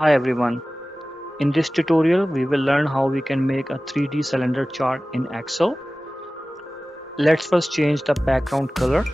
Hi everyone. In this tutorial we will learn how we can make a 3D cylinder chart in Excel. Let's first change the background color.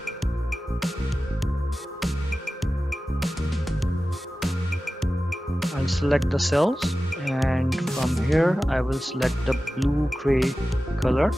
I'll select the cells and from here I will select the blue gray color.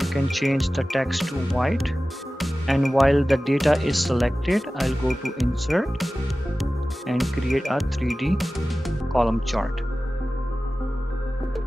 We can change the text to white and while the data is selected I'll go to insert and create a 3D column chart.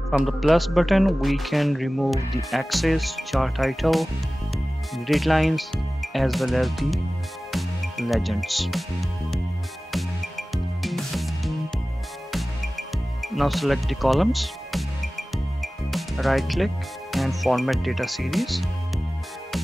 From the plus button, we can remove the axis, chart title, grid lines, as well as the legends. Now select the columns, right click and format data series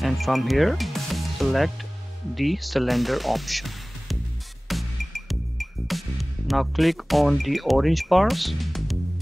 and from here select the cylinder option. Now click on the orange bars,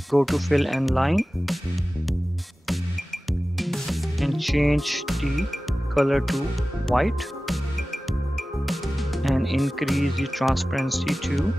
go to fill and line and change the color to white and increase the transparency to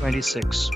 26.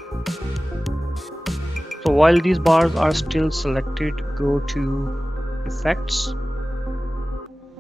So while these bars are still selected, go to effects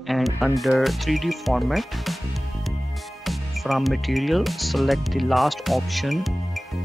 and under 3D format from material select the last option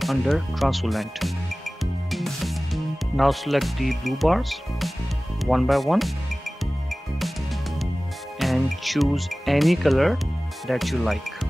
under translucent. Now select the blue bars one by one and choose any color that you like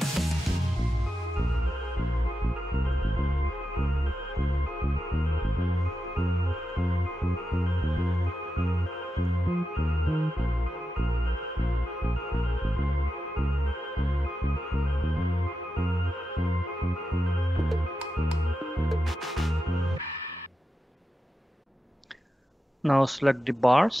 now select the bars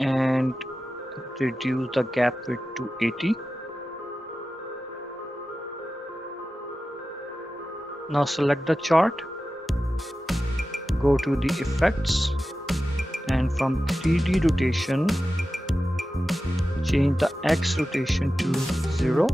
and reduce the gap width to 80 now select the chart. Go to the effects and from 3d rotation change the x rotation to 0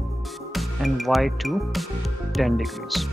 and y to 10 degrees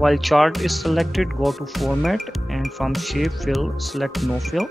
While chart is selected, go to format and from shape fill, select no fill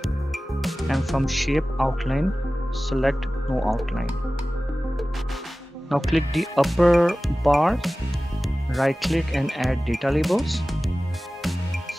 and from shape outline, select no outline. Now click the upper bar, right click and add data labels.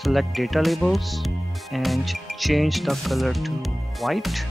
Select data labels and change the color to white.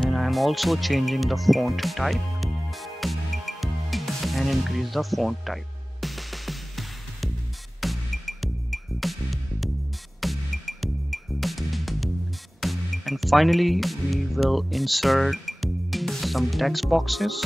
And I'm also changing the font type and increase the font type. And finally, we will insert some text boxes.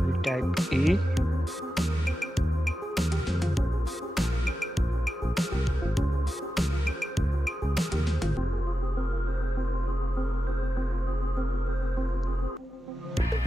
We type A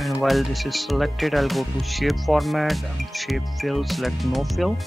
and while this is selected I'll go to shape format. Um, shape fill select no fill.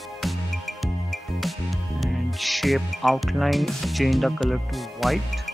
And shape outline change the color to white.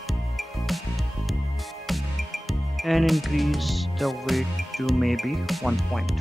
And increase the weight to maybe one point.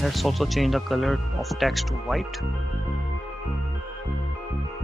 Let's also change the color of text to white.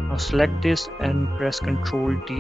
Now select this and press ctrl D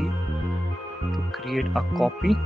to create a copy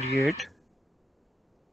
create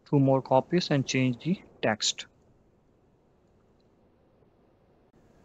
two more copies and change the text.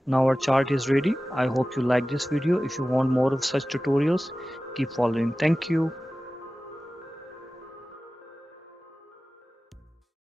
Now our chart is ready. I hope you like this video. If you want more of such tutorials keep following. Thank you